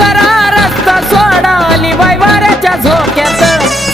सरा रस्ता सोडा आली बाई वाऱ्याच्या झोक्यात.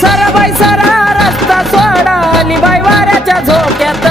सरबाई सरा रस्ता सोडा आली बाई वाऱ्याच्या झोक्यात.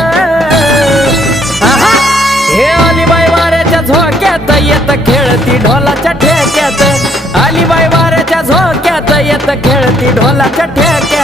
हे आली बाई वाऱ्याच्या झोक्यात येत खेळती ढोलाच्या ठेक्यात. आली बाई वाऱ्याच्या झोक्यात येत खेळती ढोलाच्या ठेक्यात.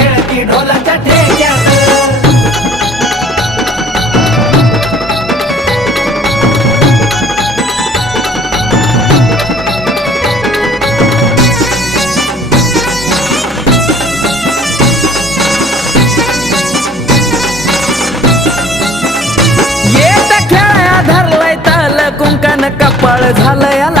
येत झालं धरलाय